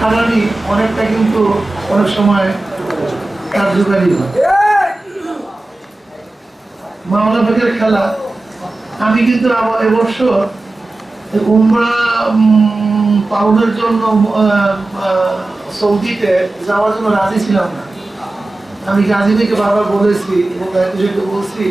খারাপই অনেকটা কিন্তু অনেক সময় কার্যকারী হয়। মাওলা ভাগের খেলা আমি কিন্তু এবছর উমরা উম, পালনের জন্য সৌদিতে যাওয়ার জন্য রাজি ছিলাম না। আমি গাজীবিকে বারবার বলেছি এবং একজনকে বলছি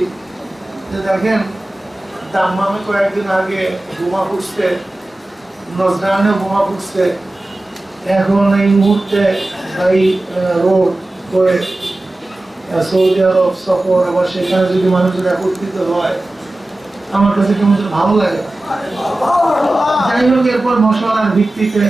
যে দেখেন দাম্মামে কয়েকদিন আগে বোমা ফুটছে নজরানে বোমা ফুটছে। এখন এই মুহূর্তে এই রোড করে সৌদি আরব সফর, আবার সেখানে যদি মানুষের একত্রিত হয়, আমার কাছে কেমন ভালো লাগে। যাই হোক, এরপর মশলার ভিত্তিতে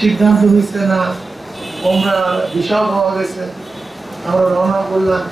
সিদ্ধান্ত হয়েছে না আমরা ভিসাও পাওয়া গেছে। আমরা রওনা করলাম।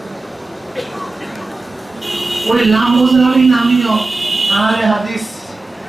ওই নাম বোঝাবি নামিও আহলে হাদিস,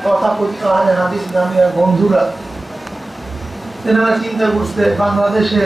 কথা কথিত আহলে হাদিস, নামীয় বন্ধুরা। তেনারা চিন্তা করছে বাংলাদেশে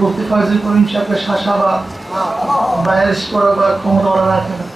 মুফতি ফয়জুল করিম সাহেবকে শাসাবাদ বাইরেস করা বা ক্ষমতা ওরা রাখে না।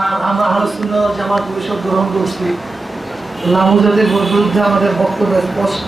আর আমরা হালসুল্লাহ জামাত পরিষদ গ্রহণ করছি। লামুজাদের বিরুদ্ধে আমাদের বক্তব্য স্পষ্ট।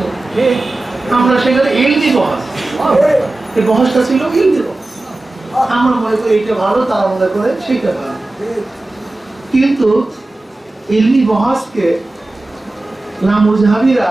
আমরা সেখানে এলজি বহাস এই বহাসটা ছিল এলজি আমরা মনে করি এইটা ভালো, তারা মনে করে সেইটা ভালো। কিন্তু ইলমি বহাসকে লামুজাহাবিরা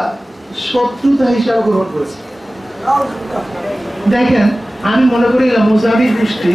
শত্রুতা হিসাবে গ্রহণ করেছে। দেখেন, আমি মনে করি লামুজাহাবির দৃষ্টি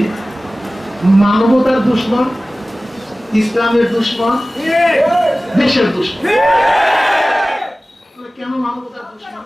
মানবতার দুশ্মন, ইসলামের দুশ্মন, দেশের দুশ্মন। কেন মানবতার দুশ্মন?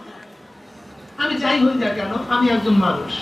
আমি যাই হই না কেন, আমি একজন মানুষ।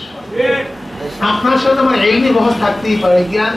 আপনার সাথে আমার এমনি বহস থাকতেই পারে জ্ঞান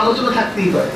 আলোচনা থাকতেই পারে।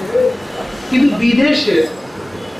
কিন্তু বিদেশে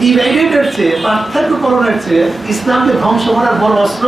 ডিভাইডেড এর চেয়ে পার্থক্য করণের চেয়ে ইসলামকে ধ্বংস করার বড় অস্ত্র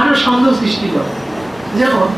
আর সন্দেহ সৃষ্টি করে। যেমন,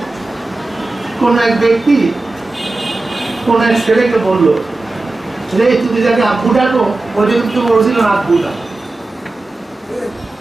কোন এক ব্যক্তি কোন এক ছেলেকে বলল, রে, তুমি যাকে আব্বু ডাকো, ওই যে তুমি বলছিল আব্বু ডাক।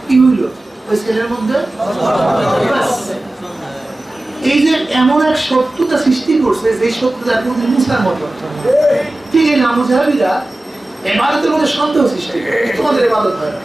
কি হইল? ওই ছেলের মধ্যে। এই যে এমন এক শত্রুতা সৃষ্টি করছে যে শত্রুতা কোন মুসার মতো ঠিক এই নামুজাহাবিরা এবাদতের মধ্যে সন্দেহ সৃষ্টি করে। তোমাদের এবাদত হয় না।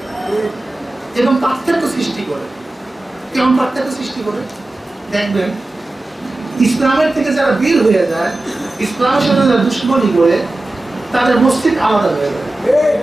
এবং পার্থক্য সৃষ্টি করে। কেমন পার্থক্য সৃষ্টি করে? দেখবেন, ইসলামের থেকে যারা বের হয়ে যায়, ইসলামের সাথে যারা দুশ্মনী করে, তাদের মসজিদ আলাদা হয়ে যায়।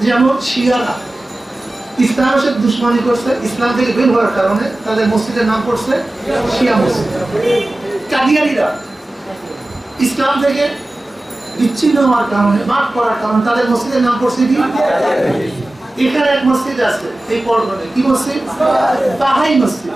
যেমন শিয়ারা। ইসলামের সাথে দুশ্মনী করছে, ইসলাম থেকে বের হওয়ার কারণে তাদের মসজিদের নাম পড়ছে শিয়া মসজিদ। ইসলাম থেকে বিচ্ছিন্ন হওয়ার কারণে মাফ করার কারণে তাদের মসজিদের নাম পড়ছে কি? এখানে এক মসজিদ আছে, এই পর্বতে কি মসজিদ? বাহাই মসজিদ।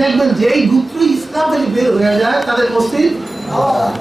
দেখবেন যে এই গুত্র ইসলাম থেকে বের হয়ে যায়, তাদের মসজিদ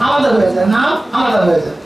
আলাদা হয়ে যায়, নাম আলাদা হয়ে যায়।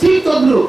ঠিক তদ্রুপ।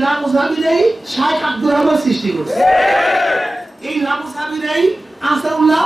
এই লামোসাহাবিরাই শাইখ আব্দুর রহমান সৃষ্টি করছে। এই লামোসাহাবিরাই আসাউল্লাহ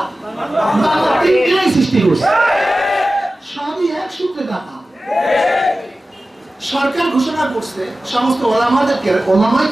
এরাই সৃষ্টি করছে। সবই এক সূত্রে গাথা সরকার ঘোষণা করছে সমস্ত ওলামাদেরকে ওলামাই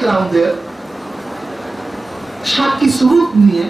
নিয়ে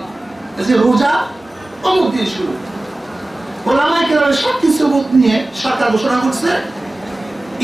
যে রোজা অমুক দিয়ে শুরু। ওলামাই কেরামের সাক্ষী সুরুপ নিয়ে সরকার ঘোষণা করছে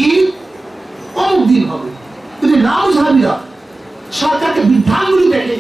ঈদ অমুক দিন হবে। কিন্তু নামজাহাবিরা সরকারকে বিধানগুলি দেখে।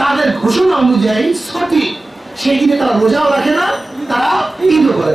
তাদের ঘোষণা অনুযায়ী সঠিক। সেই দিনে তারা রোজাও রাখে না, তারা ঈদও করে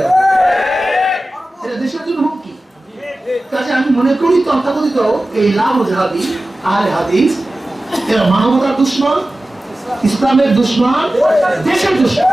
আমি মনে করি তথাকথিত এই লাভ আহলে হাদিস, এরা মানবতার দুশ্মন, ইসলামের দুশ্মন, দেশের দুশ্মন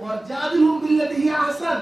ও যা ওয়াজাদিলহুম বিল্লাতি হিয়া আহসান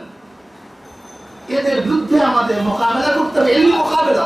এদের বিরুদ্ধে আমাদের মোকাবেলা করতে হবে, এলমি মোকাবেলা।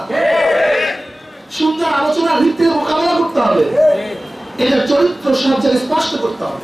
সুন্দর আলোচনার ভিত্তিতে মোকাবেলা করতে হবে। এদের চরিত্র সব স্পষ্ট করতে হবে।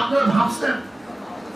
আপনারা ভাবছেন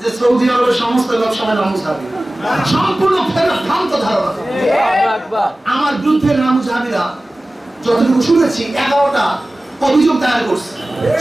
যে সৌদি আরবের সমস্ত রামুজাবি সম্পূর্ণ ভ্রান্ত ধারণা। আমার বিরুদ্ধে রামুজাবিরা যতটুকু শুনেছি, এগারোটা অভিযোগ দায়ের করছে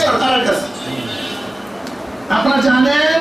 সরকারের কাছে। আপনারা জানেন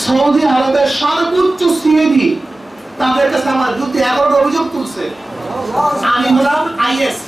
সৌদি আরবের সর্বোচ্চ সিএডি। তাদের কাছে আমার বিরুদ্ধে এগারোটা অভিযোগ তুলছে। আমি হলাম আইএস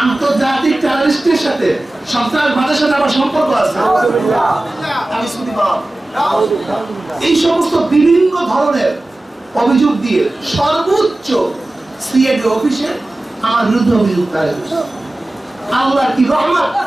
আমার এই সমস্ত বিভিন্ন ধরনের অভিযোগ দিয়ে সর্বোচ্চ সিএডি অফিসে আমার বিরুদ্ধে অভিযোগ। আল্লাহর কি রহমত?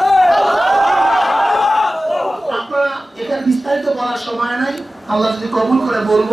এখানে বিস্তারিত বলার সময় নাই। আল্লাহ যদি কবুল করে বলব,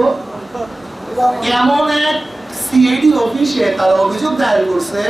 এমন এক সিআইডি অফিসে তারা অভিযোগ দায়ের করছে,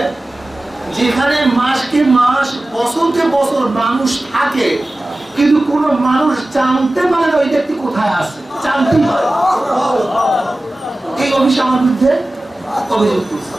যেখানে মাসকে মাস, বছরকে বছর মানুষ থাকে, কিন্তু কোন মানুষ জানতে পারে ওই ব্যক্তি কোথায় আছে। জানতেই পারে এই অফিসে আমার বিরুদ্ধে অভিযোগ করছে।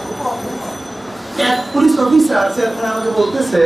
এক পুলিশ অফিসার আছে আমাকে বলতেছে,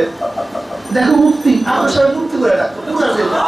দেখো মুক্তি, আমার সবাই মুক্তি করে রাখো পুরো জেলা।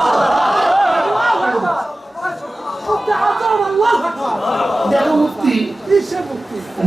দেখো মুক্তি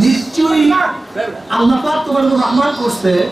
নিশ্চয়ই। আল্লাহ রহমান করছে।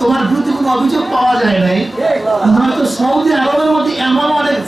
তোমার কোনো অভিযোগ পাওয়া যায় নাই। সৌদি আরবের মধ্যে এমন অনেক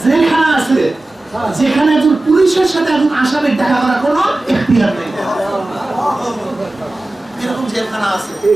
আছে, যেখানে একজন পুলিশের সাথে একজন আসামির দেখা করা কোনো এখতিয়ার নেই।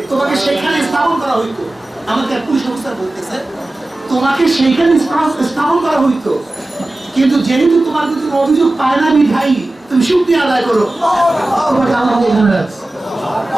তোমাকে সেখানে স্থাপন করা হইতো। আমাকে পুলিশ বলতেছে, তোমাকে সেইখানে স্থাপন- করা হইতো। কিন্তু যেহেতু তোমার কিন্তু অভিযোগ পায় না বিধাই তুমি শুক্রিয়া আদায় করো। তোমাকে এখানে রাখছে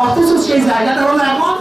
অথচ সেই জায়গাটা হলো এমন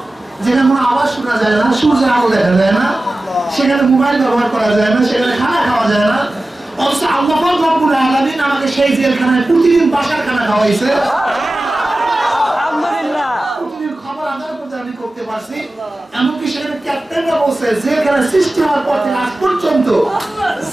যেখানে কোনো আওয়াজ শোনা যায় না সূর্যের আলো দেখা যায় না সেখানে মোবাইল ব্যবহার করা যায় না সেখানে খানা খাওয়া যায় না। অথচ আল্লাহ রব্বুল আলামিন আমাকে সেই জেলখানায় প্রতিদিন বাসার খানা খাওয়াইছে। পারছি এমনকি সেখানে ক্যাপ্টেনরা বলছে জেলখানা সৃষ্টি হওয়ার পর থেকে আজ পর্যন্ত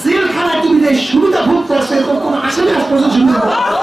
জেলখানায় তুমি যে সুবিধা ভোগ করছে এরকম কোনো আসামি আজ পর্যন্ত সুবিধা ভোগ করেনি।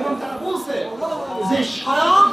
এবং তারা বলছে যে স্বয়ং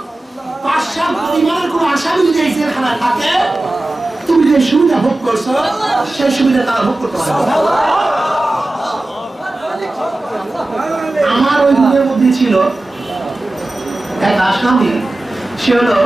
পাঁচশা পরিবারের কোনো আসামি যদি এই জেলখানায় থাকে তুমি যে সুবিধা ভোগ সেই সুবিধা ভোগ করতে পারে আমার ওই মধ্যে ছিল এক আসামি। সে হলো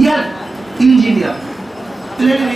ইয়ার ইঞ্জিনিয়ার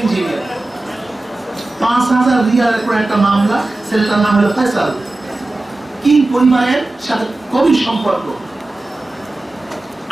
ইঞ্জিনিয়ার। পাঁচ হাজার রিয়ালের উপর একটা মামলা, ছেলেটার নাম হলো ফয়সাল। কিং পরিবারের সাথে গভীর সম্পর্ক?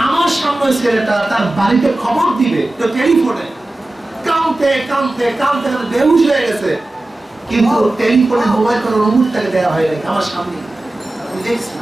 আমার সামনে ছেলেটা তার বাড়িতে খবর দিবে, তো টেলিফোনে। কামতে কামতে কামতে বেহুশ হয়ে গেছে। কিন্তু টেলিফোনে মোবাইল করার অনুমতি তাকে দেওয়া হয় নাই, আমার সামনে। দেখছি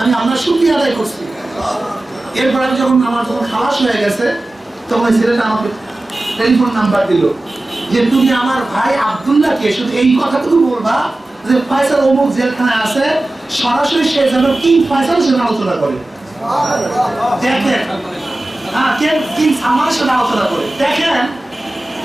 আমি আপনার শুক্রিয়া আদায় করছি। এরপর আমি যখন, আমার যখন খালাস হয়ে গেছে, তখন ছেলেটা আমাকে টেলিফোন নাম্বার দিল। যে, তুমি আমার ভাই আব্দুল্লাহকে শুধু এই কথাটুকু বলবা যে, ফয়সাল অমুক জেলখানায় আছে, সরাসরি সে যেন কিং ফয়সাল সে আলোচনা করে? দেখেন। হ্যাঁ কে, কিং আমার সাথে আলোচনা করে? দেখেন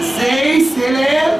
যেই ছেলের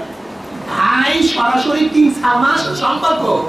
ভাই সরাসরি কিং সালমানের সাথে সম্পর্ক।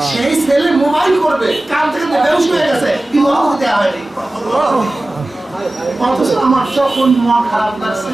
সেই ছেলে মোবাইল করবে কাল থেকে বেউস হয়ে গেছে। দেওয়া হয়নি অথচ আমার মন খারাপ লাগছে,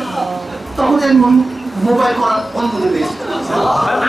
তখন মন- মোবাইল করার অনুমতি দিয়েছি।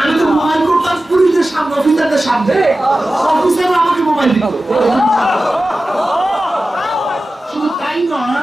আমি তো মোবাইল করতাম, পুলিশের সামনে অফিসারদের সামনে। অফিসার আমাকে মোবাইল দিত। শুধু তাই নয়,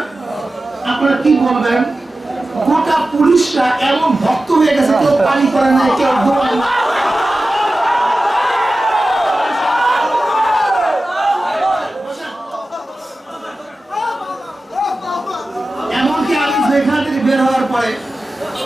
আপনারা কি বলবেন? গোটা পুলিশরা এমন ভক্ত হয়ে গেছে, কেউ পানি করে নাই, কেউ ঘুমায় না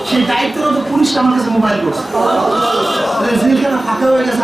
সেই আমার কাছে মোবাইল হয়ে গেছে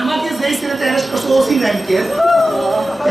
আমাকে যেই ছেলেটা অ্যারেস্ট করছে, ওসি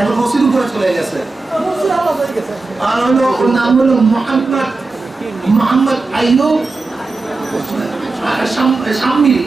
এখন ওসির উপরে চলে গেছে। আর হলো নাম হলো মোহাম্মদ মোহাম্মদ আইয়ুব শামমিরি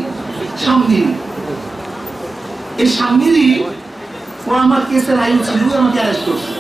শামমিরি এই শামমিরি ও আমার কেসের আয়ু ছিল আমাকে অ্যারেস্ট করছে।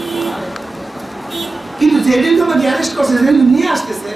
কিন্তু যেদিন তোমাকে অ্যারেস্ট করছে, যেদিন নিয়ে আসতেছে,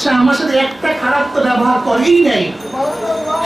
সে আমার সাথে একটা খারাপ তো ব্যবহার করেই নাই।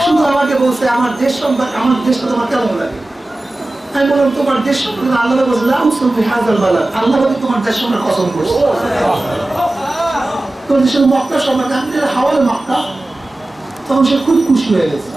শুধু আমাকে বলছে, আমার দেশ সম্পর্কে, আমার দেশটা তোমার কেমন লাগে? আমি বললাম তোমার দেশ সম্পর্কে আল্লাহ বালা আল্লাহ তোমার দেশ সম্পর্কে কসম করছে। সে মক্কা সম্পর্কে আমি হাওয়ালে মক্কা, তখন সে খুব খুশি হয়ে গেছে।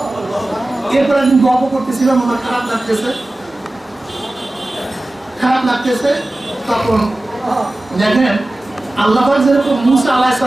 এরপর একদিন গল্প করতেছিলাম, আমার খারাপ লাগতেছে। খারাপ লাগতেছে, তখন দেখেন, আল্লাহ যেরকম মুসা ওয়াস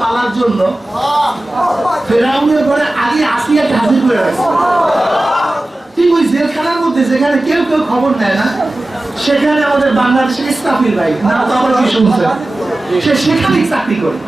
পালার জন্য ফেরাউনের ঘরে আগে আসিয়াকে হাজির করে রাখছে। ওই জেলখানার মধ্যে যেখানে কেউ কেউ খবর নেয় না, সেখানে আমাদের বাংলাদেশের ইস্তাফির ভাই, না তো আবার কি শুনছেন সে সেখানেই চাকরি করে।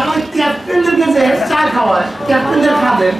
আমার ক্যাপ্টেনদেরকে যে চা খাওয়ায় ক্যাপ্টেনদের খাদের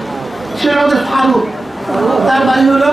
সে আমাদের ফারুক। তার বাড়ি হলো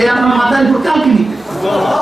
এই আমার মাথার উপর কালকিনি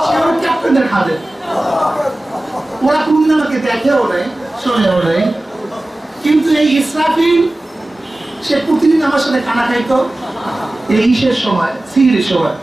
সে আমার ক্যাপ্টেনদের খাদের ওরা কোনদিন আমাকে দেখেও নেই, শোনেও নেই। কিন্তু এই ইসরাফিল সে প্রতিদিন আমার সাথে খানা খাইতো। ইসের সময় সিহিরের সময়।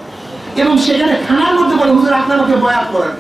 এবং সেখানে খানার মধ্যে বলে, হুজুর আপনি বয়াত করেন।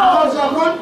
আমার যখন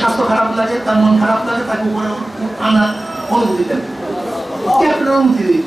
স্বাস্থ্য খারাপ লাগে, তার মন খারাপ লাগে, তাকে উপরে আনার অনুমতি দেন। ক্যাপ্টেন অনুমতি দিই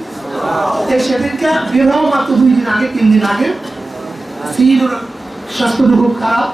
মাত্র দুই দিন আগে, তিন দিন আগে সিইর স্বাস্থ্যটা খুব খারাপ।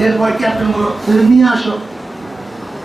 এরপর ক্যাপ্টেন নিয়ে আসো।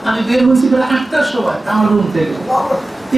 আমি বের হয়েছি প্রায় আটটার সময় আমার রুম থেকে।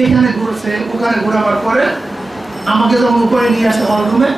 এখানে ঘুরছে, ওখানে ঘোরাবার পরে আমাকে যখন উপরে নিয়ে আসে হল রুমে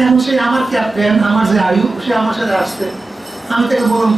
এখন সে আমার ক্যাপ্টেন আমার যে আয়ু, সে আমার সাথে আসছে। আমি তাকে বললাম,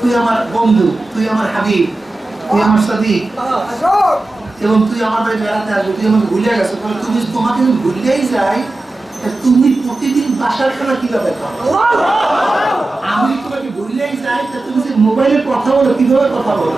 তুই আমার বন্ধু, তুই আমার হাবিব, তুই আমার সাথী এবং তুই আমার বাড়ি বেড়াতে আসবি, তুই আমাকে ভুলে গেছো। তুমি তোমাকে যদি ভুলেই যাই তুমি প্রতিদিন বাসার খানা কীভাবে খাও? আমি মোবাইলে কথা বলো, কীভাবে কথা বলো?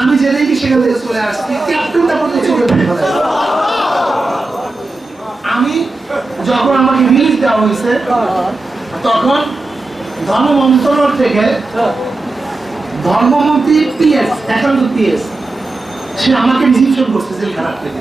আমি জেনেই সেখান থেকে চলে আসছি। আমি যখন আমাকে রিলিজ দেওয়া হয়েছে, তখন ধর্ম মন্ত্রণালয় থেকে ধর্মমন্ত্রী পিএস একান্ত পিএস সে আমাকে রিসিপশন করছে জেলখানার থেকে।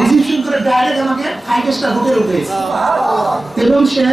রিসিপশন করে ডাইরেক্ট আমাকে ফাইভ স্টার হোটেল উঠেছে এবং সে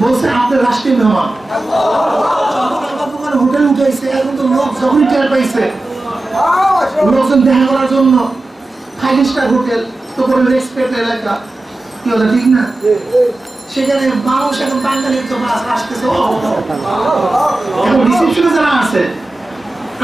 বলছে আপনার রাষ্ট্রীয় মেহমান। হোটেল উঠেছে এখন তো লোক যখনই টের পাইছে লোকজন দেখা করার জন্য ফাইভ স্টার হোটেল তো করে রেসপেক্ট এলাকা কি হলো ঠিক না?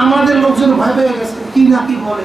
আমাদের লোকজন ভয় পেয়ে গেছে, কি না কি বলে।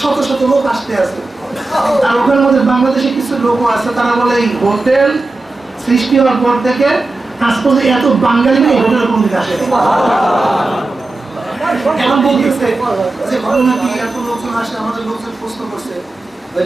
শত শত লোক আসতে আছে। আর ওখানে আমাদের বাংলাদেশে কিছু লোক আছে, তারা বলে এই হোটেল সৃষ্টি হওয়ার পর থেকে আজ এত বাঙালি নেই হোটেলে কোনো দিকে আসে। এখন বলতেছে যে ঘটনা কি এত লোকজন আসে, আমাদের লোকজন প্রশ্ন করছে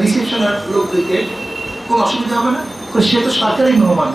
রিসেপশনের লোকদেরকে কোনো অসুবিধা হবে না? তো সে তো সরকারি মেহমান।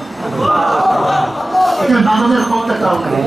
এখানে বাংলাদেশের ক্ষমতা নেই।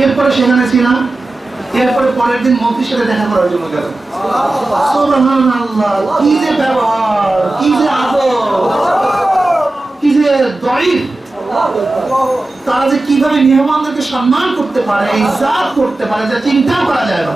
এরপরে সেখানে ছিলাম এরপরে পরের দিন মন্ত্রীর সাথে দেখা করার জন্য গেলাম। কি যে ব্যবহার কি যে আদর কি যে দরিফ তারা যে কীভাবে মেহমানদেরকে সম্মান করতে পারে ইজ্জাত করতে পারে যা চিন্তাও করা যায় না।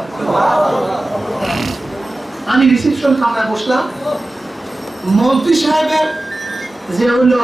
আমি রিসেপশন কামরায় বসলাম। মন্ত্রী সাহেবের যে হলো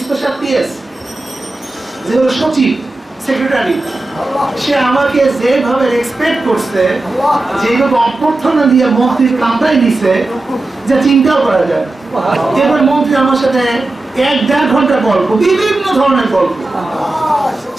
স্পেশাল পিএস, যে হলো সচিব, সেক্রেটারি, সে আমাকে যেভাবে করছে, যেভাবে অভ্যর্থনা দিয়ে মন্ত্রীর কামরায় নিছে যা চিন্তাও করা যায়। এবার মন্ত্রী আমার সাথে এক দেড় ঘণ্টা গল্প, বিভিন্ন ধরনের গল্প।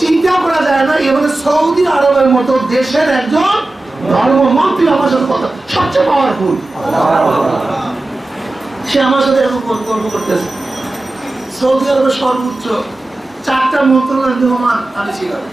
চিন্তা করা যায় না এবারে সৌদি আরবের মতো দেশের একজন ধর্মমন্ত্রী আমার সাথে কথা সবচেয়ে পাওয়ারফুল সে আমার সাথে এরকম গল্প করতেছে। সৌদি আরবের সর্বোচ্চ চারটা মন্ত্রণালয়ের মেহমান আমি ছিলাম।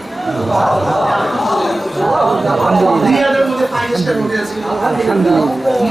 রিয়াদের মধ্যে ফাইভ স্টার হোটেল ছিল।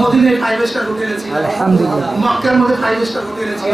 মদিনায় ফাইভ স্টার হোটেল ছিল। মক্কার মধ্যে ফাইভ স্টার হোটেল ছিল।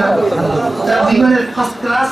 তার বিমানের ফার্স্ট ক্লাস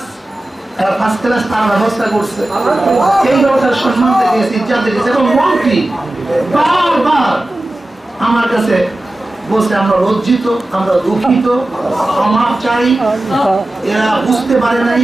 ফার্স্ট ক্লাস তার ব্যবস্থা করছে। তার সম্মান দেখেছে ইজ্জত দেখেছে এবং মন্ত্রী বারবার আমার কাছে বলছে আমরা লজ্জিত আমরা দুঃখিত ক্ষমা চাই। এরা বুঝতে পারে নাই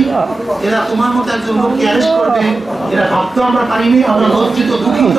এরা তোমার মতো একজন লোককে অ্যারেস্ট করবে। এরা ভাবতেও আমরা পারিনি আমরা লজ্জিত দুঃখিত।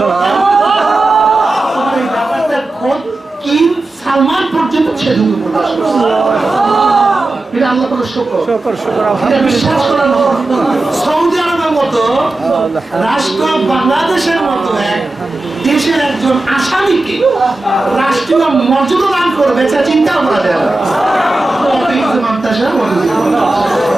সালমান পর্যন্ত সে ঢুকে প্রকাশ করছে? এটা আল্লাহ শুকর। শুকর শুকর বিশ্বাস করার সৌদি মতো, রাষ্ট্র বাংলাদেশের মতো এক দেশের একজন আসামিকে রাষ্ট্রীয় মর্যাদা দান করবে যা চিন্তাও করা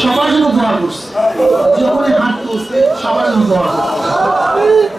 সবার জন্য দোয়া করছে। যখনই হাত তুলছে, সবার জন্য দোয়া করছে।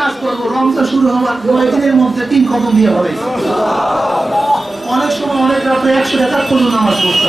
কাজ করব, রমজান শুরু হওয়ার নয় দিনের মধ্যে তিন কদম দিয়ে হবে। অনেক সময় অনেক রাত্রে একশো টাকা পর্যন্ত নামাজ পড়তে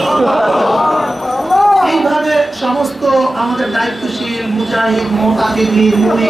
এইভাবে সমস্ত আমাদের দায়িত্বশীল, মুজাহিদ মোতাকিবির হবে।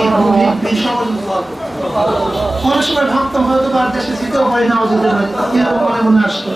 অনেক সময় ভাবতাম হয়তো বা দেশে যেতেও হয় না ওদের এরকম মনে মনে আসতো,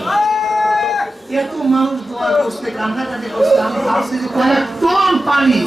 এত মানুষ দোয়া করছে, কান্নাকাটি করছে, আমি ভাবছি যে কয়েক টন পানি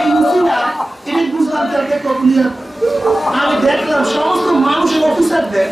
এই মুসিবা আমি দেখলাম সমস্ত মানুষের অফিসারদের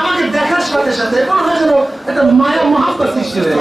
আমাকে দেখার সাথে সাথে মনে হয় যেন একটা মায়া মহাব্বত সৃষ্টি হয়ে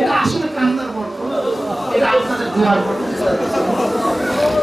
এটা আসলে কান্নার বর্ণ এটা আপনাদের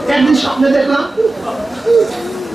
একদিন স্বপ্নে দেখলাম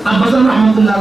আব্বাজান রহমতুল্লাহ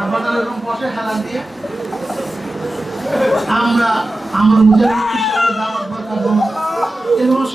আব্বাজান এরকম বসে হেলান দিয়ে আমরা আমার মুজাহিদ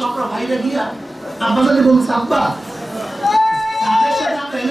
সবরা ভাইরা গিয়া আব্বাজানকে বলছে, আব্বা আমরা এই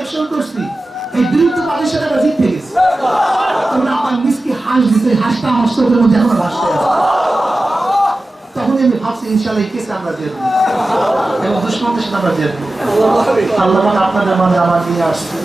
এই আল্লাহ আপনাদের মাঝে আমার নিয়ে আসছে।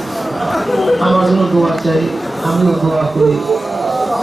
আমার জন্য দোয়া চাই, আমিও দোয়া করি।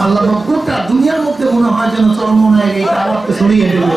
আল্লাহ গোটা দুনিয়ার মধ্যে মনে হয় যেন চরমনায় এই দাওয়াতকে ছড়িয়ে দেবে।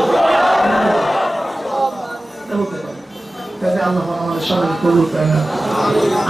কাজে আল্লাহ আমাদের সবাইকে কবুল না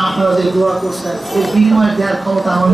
আপনারা যে দোয়া করছেন, এই বিনিময়ে দেওয়ার ক্ষমতা আমার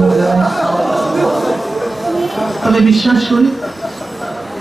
আমার তবে বিশ্বাস করি,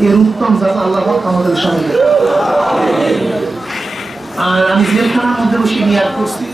এর উত্তম আল্লাহ আমাদের সবাইকে আর আমি জেলখানার মধ্যে বসে নিয়াদ করছি,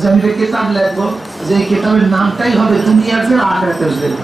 যে আমি একটা কেতাব লিখব, যে কেতাবের নামটাই হবে দুনিয়ার জেল আখেরাতের জেল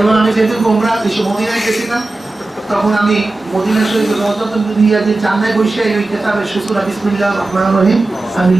এবং আমি যেহেতু গোমরা এসে মদিনায় গেছিলাম তখন আমি মদিনা শরীফ রজত দুনিয়া যে জান্নায় বসে ওই কেতাবের সুসুরা বিসমিল্লাহ রহমান রহিম আমি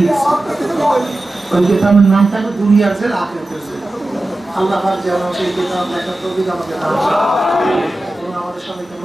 ওই কেতাবের হবে দুনিয়ার জেল আখেরাতের আল্লাহ পাক যেন সেই কেতাব তৌফিক আমাকে দান আমাদের সবাইকে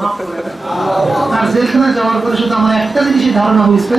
যাওয়ার পরে শুধু আমার একটা জিনিসই ধারণা হয়েছে,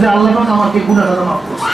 যে আল্লাহ পাক আমাকে গুণাগার মাফ করছে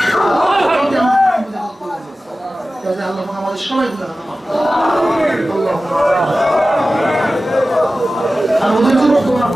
আল্লাহ আমাদের সবাই গুণাগার মাফ করছে। আর ওদের জন্য তোমার